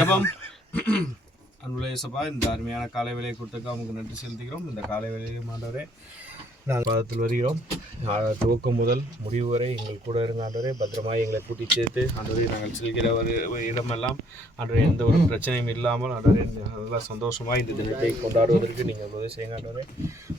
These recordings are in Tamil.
ஜபம் அன்புள்ள இயேசப்பா இந்த அருமையான காலை வேலையை கொடுத்ததுக்கு அவங்களுக்கு நன்றி செலுத்துகிறோம் இந்த காலை வேலையை ஆண்டவரே நாங்கள் பாதத்தில் வருகிறோம். துவக்கம் முதல் முடிவு வரை எங்கள் கூட இருந்த ஆண்டவரே. பத்திரமாய் எங்களை கூட்டி சேர்த்து ஆண்டவரே நாங்கள் செல்கிற ஒரு இடமெல்லாம் ஆண்டவரே எந்த ஒரு பிரச்சனையும் இல்லாமல் ஆண்டவரே நல்லா சந்தோஷமாக இந்த தினத்தை கொண்டாடுவதற்கு நீங்கள் உதவி செய்யுங்க ஆண்டவரே.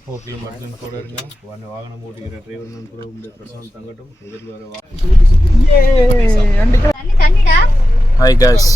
வா- வாகனம் ஓட்டுகிற டிரைவர் கூட உங்களுடைய பிரசனம் தங்கட்டும் எதிர்வு வர வா தண்ணி தண்ணிடா ஹாய் காய்ஸ்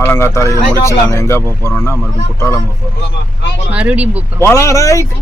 ஆலங்காத்தால இது முடிச்சு நாங்கள் எங்கே போக போகிறோம்னா மறுபடியும் குற்றாலம் போக போகிறோம் மறுபடியும் போகிறோம் போலாம் ரைட்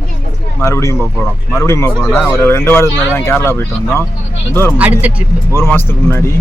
மறுபடியும் போக போகிறோம் மறுபடியும் போக போகிறோம்னா ஒரு ரெண்டு வாரத்துக்கு முன்னாடி தான் கேரளா போயிட்டு வந்தோம். ரெண்டு வாரம் அடுத்த ட்ரிப் ஒரு மாதத்துக்கு முன்னாடி.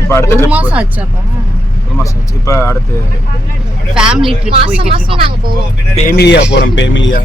இப்போ அடுத்த ஒரு ட்ரிப் மாசம் ஆச்சாப்பா? ஒரு மாதம் ஆச்சு. இப்போ அடுத்து ஃபேமிலி ட்ரிப் போய்கிட்டு இருக்கோம். நாங்க போவோம். பேமிலியா போகிறோம் பேமிலியா.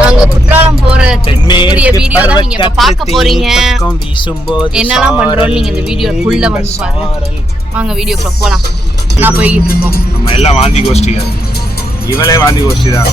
நாங்க குற்றாலம் போற ட்ரிப்புக்குரிய வீடியோ தான் நீங்க இப்ப பார்க்க போறீங்க. என்னெல்லாம் பண்றோம்னு நீங்க இந்த வீடியோக்குள்ள வந்து பாருங்க. வாங்க வீடியோக்குள்ள போலாம். நான் போய்கிட்டு இருக்கோம். நம்ம எல்லாம் வாந்தி கோஷ்டியா? இவளே வாந்தி கோஷ்டி தான்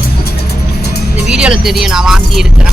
இந்த வீடியோல தெரியும் நான் வாந்தி இருக்கிறேன்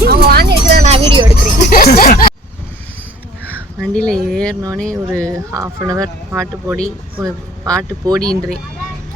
அவங்க வாங்கி இருக்கிற நான் வீடியோ எடுக்கிறேன். வண்டியில் ஏறினோடனே ஒரு ஹாஃப் அன் ஹவர் பாட்டு போடி பாட்டு போடின்றேன்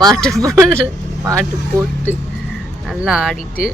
பாட்டு போடு பாட்டு போட்டு நல்லா ஆடிட்டு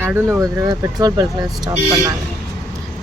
நடுவில் ஒரு தடவை பெட்ரோல் பல்கில் ஸ்டாப் பண்ணாங்க.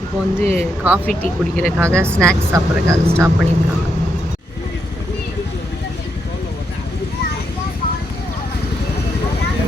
இப்போ வந்து காஃபி டீ குடிக்கிறதுக்காக ஸ்நாக்ஸ் சாப்பிட்றதுக்காக ஸ்டாப் பண்ணியிருக்காங்க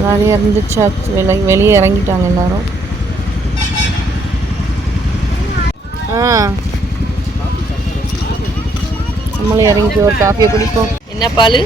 நிறைய இறந்துச்சா வெளி வெளியே இறங்கிட்டாங்க எல்லாரும். ஆ நம்மளும் இறங்கி ஒரு காஃபியை குடிப்போம். என்ன பால்?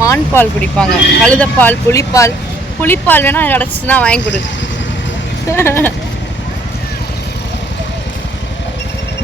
மான் பால் குடிப்பாங்க. கழுதப்பால் புளிப்பால். புளிப்பால் வேணா கிடச்சிச்சுன்னா வாங்கி கொடு.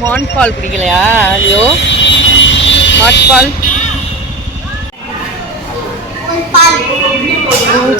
மான் பால் குடிக்கலையா? ஐயோ. மாட்பால்.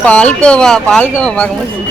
பால்கோவா பால்கோவா பார்க்க முடியும்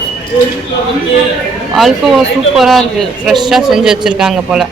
பால்கோவா சூப்பராக இருக்குது ஃப்ரெஷ்ஷாக செஞ்சு வச்சுருக்காங்க போல்.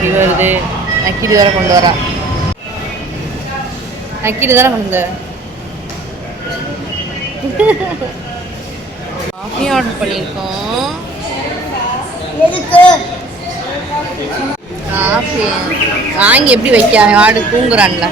காஃபி வருது. நக்கிரி வேற கொண்டு வரா. நக்கிரி தானே கொண்டு வந்த? காஃபி ஆர்டர் பண்ணியிருக்கோம். காஃபி. வாங்கி எப்படி வைக்க? ஆடு தூங்குறான்ல.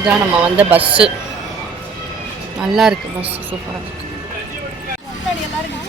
இதான் நம்ம வந்த பஸ்ஸு நல்லா இருக்கு பஸ் சூப்பராக இருக்கு.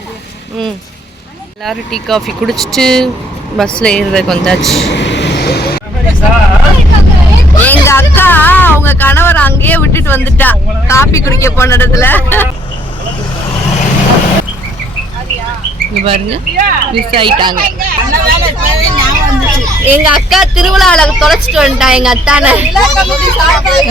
ம். எல்லாரும் டீ காஃபி குடிச்சிட்டு பஸ்ஸில் ஏறுறதுக்கு வந்தாச்சு. எங்க அக்கா அவங்க கணவர் அங்கேயே விட்டுட்டு வந்துட்டா. காபி குடிக்க போன இடத்துல. பாருங்க மிஸ் ஆயிட்டாங்க. எங்க அக்கா திருவிழாவில தொலைச்சிட்டு வந்துட்டா எங்க அத்தான.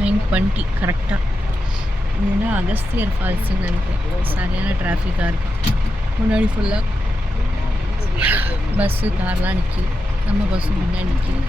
நைன் டுவெண்ட்டி கரெக்டாக இதுனா அகஸ்தியர் ஃபால்ஸ்ன்னு நினைக்கிறேன். சரியான டிராஃபிக்காக இருக்கு. முன்னாடி ஃபுல்லாக பஸ்ஸு கார்லாம் நிற்கிது நம்ம பஸ்ஸு முன்னாடி நிற்கிது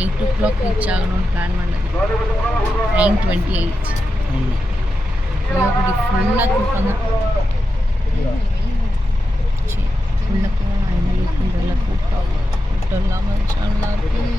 எயிட் ஓ கிளாக் ரீச் ஆகணும்னு பிளான் பண்ணது. நைன் டுவெண்ட்டி எயிட் ஃபுல்லாக கூட்டம் தான் உள்ளே போகலாம் எப்படி இருக்குன்றதுல கூட்டம் கூட்டம் இல்லாமல் இருந்துச்சா நல்லா இருக்கும்.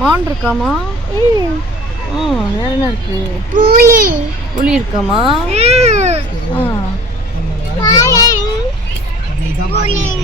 மான் இருக்காமா? வேற என்ன இருக்கு? புலி புலி இருக்காமா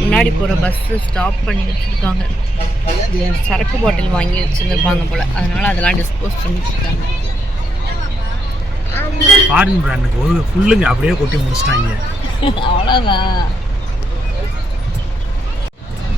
முன்னாடி போகிற பஸ்ஸு ஸ்டாப் பண்ணி வச்சுருக்காங்க. சரக்கு பாட்டில் வாங்கி வச்சுருந்துருப்பாங்க போல். அதனால அதெல்லாம் டிஸ்போஸ் பண்ணி வச்சுருக்காங்க ஃபாரின் பிராண்டுக்கு ஒரு ஃபுல்லுங்க அப்படியே கொட்டி முடிச்சிட்டாங்க. அவ்வளோதான்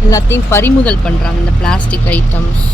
எல்லாத்தையும் பறிமுதல் பண்ணுறாங்க இந்த பிளாஸ்டிக் ஐட்டம்ஸ்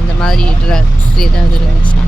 இந்த மாதிரி ட்ரக்ஸ் ஏதாவது இருந்துச்சுன்னா.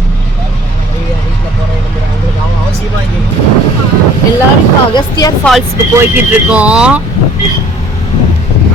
எல்லாரும் இப்போ அகஸ்தியர் ஃபால்ஸ்க்கு போய்கிட்டு இருக்கோம்.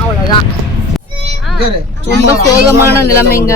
அவ்வளோதான் ரொம்ப சோகமான நிலைமைங்க.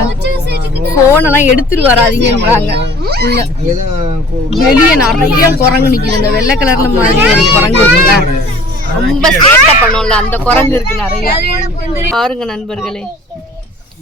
ஃபோனெல்லாம் எடுத்துட்டு வராதிங்கன்றாங்க. உள்ள வெளியே நிறைய குரங்கு நிக்குது. இந்த வெள்ளை கலர்ல மாதிரி ஒரு குரங்கு இருக்குல்ல. ரொம்ப சேட்டை பண்ணும்ல. அந்த குரங்கு இருக்கு நிறைய. பாருங்க நண்பர்களே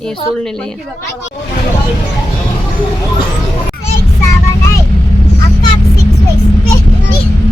என் சூழ்நிலைய அக்காக்கு சிக்ஸ் வயசு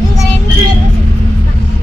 நீங்க ரெண்டு பேரும்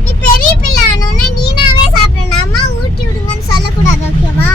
நீ பெரிய பிள்ளை ஆனோன்னா நீனாவே சாப்பிடணும் அம்மா ஊட்டி விடுங்கன்னு சொல்லக்கூடாது ஓகேவா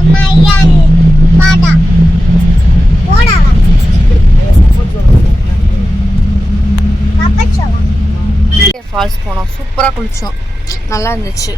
அம்மா ஐயா பாடா போடா பப்பச்சோவா ஃபால்ஸ் போனோம். சூப்பரா குளிச்சோம். நல்லா இருந்துச்சு.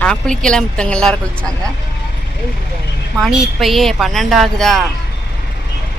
நான் குளிக்கல மித்தவங்க எல்லாரும் குளிச்சாங்க. மணி இப்பயே பன்னெண்டாகுதா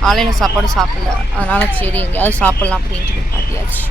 காலையில் சாப்பாடு சாப்பிடல. அதனால சரி எங்கேயாவது சாப்பிடலாம் அப்படின்ட்டு பாட்டியாச்சு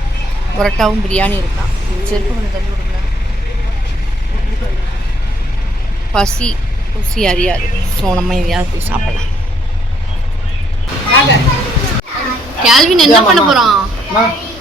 புரோட்டாவும் பிரியாணி இருக்கான் செருப்பு கொஞ்சம் தள்ளி விடுங்க பசி ருசி அறியாது. ஸோ நம்ம எங்கேயாவது போய் சாப்பிடலாம். கேல்வின் என்ன பண்ண போறோம்?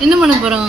என்ன பண்ண போறோம்?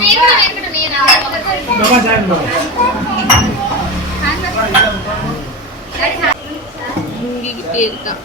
தூங்கிக்கிட்டே இருக்கான்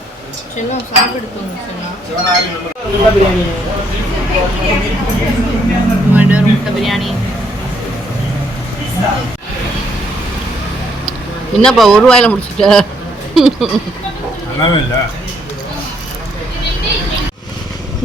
செல்லம் சாப்பிட்டு செல்லம் மர்டர் முட்டை பிரியாணி. என்னப்பா ஒரு வாயில முடிச்சுட்ட?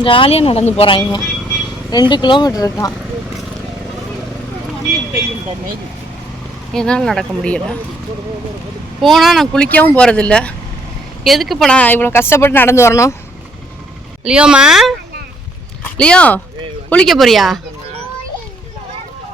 ஜாலியாக நடந்து போகிறாங்க ரெண்டு கிலோமீட்டர் இருக்கான் என்னால் நடக்க முடியல. போனால் நான் குளிக்கவும் போகிறதில்ல எதுக்கு இப்போ நான் இவ்வளோ கஷ்டப்பட்டு நடந்து வரணும்? லியோமா லியோ குளிக்க போறியா?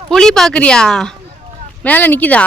புளி பார்க்குறியா மேலே நிற்கிதா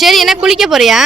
சரி என்ன குளிக்க போறியா?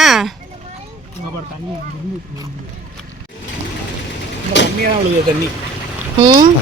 ம்?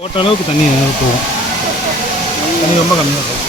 போட்ட அளவுக்கு தண்ணி போகும் தண்ணி ரொம்ப கம்மியாக போகும்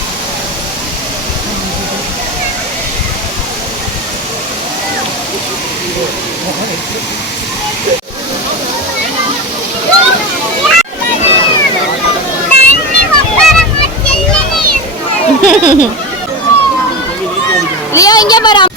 லியோ இங்கே பாரு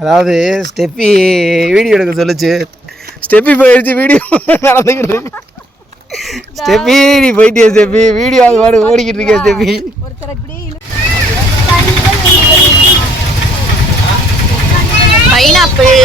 அதாவது ஸ்டெப்பி வீடியோ எடுக்க சொல்லுச்சு. ஸ்டெப்பி போயிடுச்சு வீடியோ நடந்துக்கிட்டு இருக்கு. ஸ்டெப்பி நீ போயிட்டியா ஸ்டெப்பி? வீடியோ அது பாடு ஓடிக்கிட்டு இருக்கே ஸ்டெப்பி. பைனாப்பிள்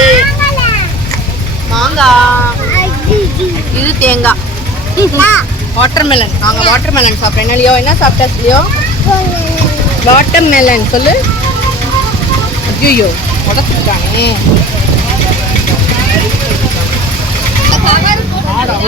மாங்காய் இது தேங்காய். வாட்டர்மெலன். நாங்கள் வாட்டர்மெலன் சாப்பிட்றோம் என்ன லியோ? என்ன சாப்பிட்டா லியோ? வாட்டர்மெலன் சொல்லு. ஐயோ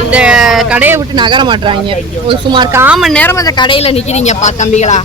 இந்த கடையை விட்டு நகர மாட்றாங்க. ஒரு சுமார் கால் மணி நேரம் அந்த கடையில் நிற்கிறீங்கப்பா தம்பிகளா?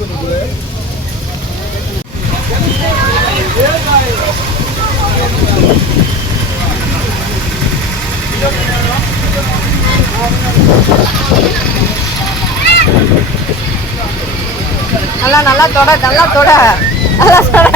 நல்லா நல்லா தொட நல்லா தொட நல்லா தொட.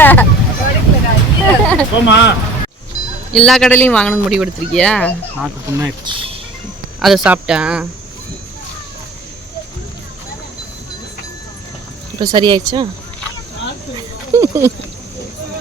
எல்லா கடையிலையும் வாங்கணும் முடிவு எடுத்திருக்கியா? நாக்கு புண்ணாயிடுச்சு. அதை சாப்பிட்டேன் இப்போ சரியாயிடுச்சா?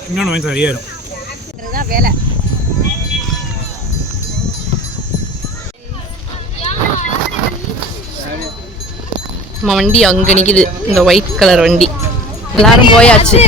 இன்னொன்று வாங்கி சரியாயிரும் வேலை. நம்ம வண்டி அங்கே நிக்குது. இந்த ஒயிட் கலர் வண்டி. எல்லாரும் போயாச்சு.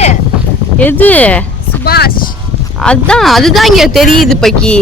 எது? சுபாஷ். அதான் அதுதான் இங்கே தெரியுது பக்கி.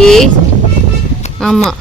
ஆமாம்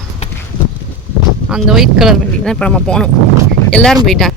அந்த ஒயிட் கலர் வண்டி தான் இப்போ நம்ம போகணும் எல்லாரும் போயிட்டாங்க.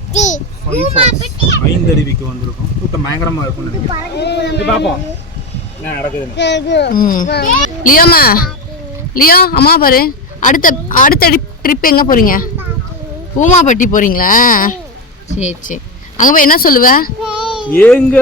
ஐந்தருவிக்கு வந்திருக்கோம். கூட்டம் பயங்கரமாக இருக்கும்னு நினைக்கிறேன். பார்ப்போம் என்ன நடக்குதுன்னு. ம். லியோமா. லியோ அம்மா பாரு. அடுத்த அடுத்த ட்ரிப் எங்கே போகிறீங்க பூமாப்பட்டி போறீங்களா? சரி சரி. அங்கே போய் என்ன சொல்லுவ? ஏங்க.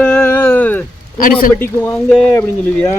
அப்படி சொல். பட்டிக்கு வாங்க அப்படின்னு சொல்லுவியா?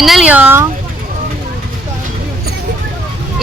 என்னலையோ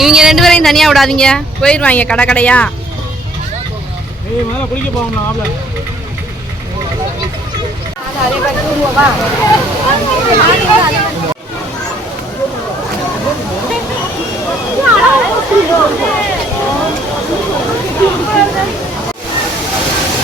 இவங்க ரெண்டு பேரையும் தனியா விடாதீங்க. போயிடுவாங்க கடை கடையா?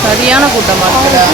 சரியான கூட்டமா இருக்குடா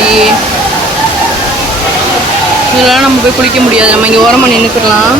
மாடி இதெல்லாம் நம்ம போய் குளிக்க முடியாது. நம்ம இங்கே ஓரமாக நின்றுக்கலாம்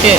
சரி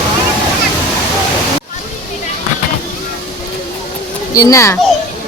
என்ன?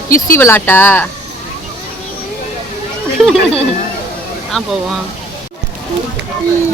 கிஸ்தி விளாட்டா? ஆ போவோம்.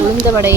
உளுந்த வடை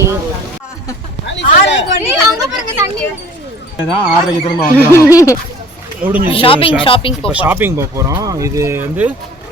ஷாப்பிங் ஷாப்பிங் ஷாப்பிங் போக போகிறோம் இது வந்து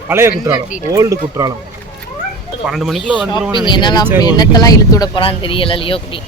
பழைய குற்றாலம் ஓல்டு குற்றாலம். பன்னெண்டு மணிக்குள்ள ஷாப்பிங் என்னெல்லாம் என்னத்தெல்லாம் இழுத்து விட போறான்னு தெரியல லியோ குட்டி.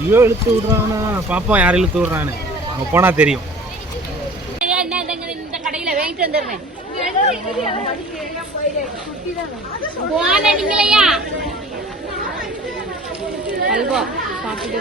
ஐயோ இழுத்து விட்றானா? பாப்போம் யார் இழுத்து விட்றான்னு? அங்கே போனால் தெரியும். அல்வா சாப்பிட்டு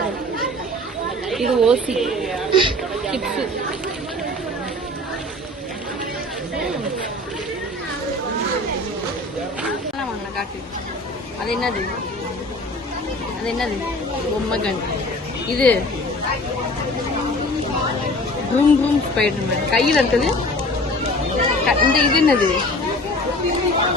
இது ஓசி. சிப்ஸு காட்டு. அது என்னது? அது என்னது? பொம்மைகன் இது ரூம் ரூம் ஸ்பைடர்மேன். கையில் இருக்குது. இந்த இது என்னது?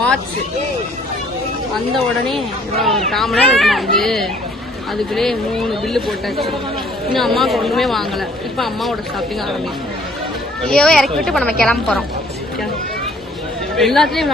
வாட்ச். வந்த உடனே நேரம் இருக்கும் வந்து அதுக்குள்ளே மூணு பில்லு போட்டாச்சு. இன்னும் அம்மாவுக்கு ஒன்றுமே வாங்கலை. இப்போ அம்மாவோட ஷாப்பிங் ஆரம்பிக்கும் ஐயோ இறக்கி விட்டு இப்போ நம்ம கிளம்ப போறோம். எல்லாத்துலேயும்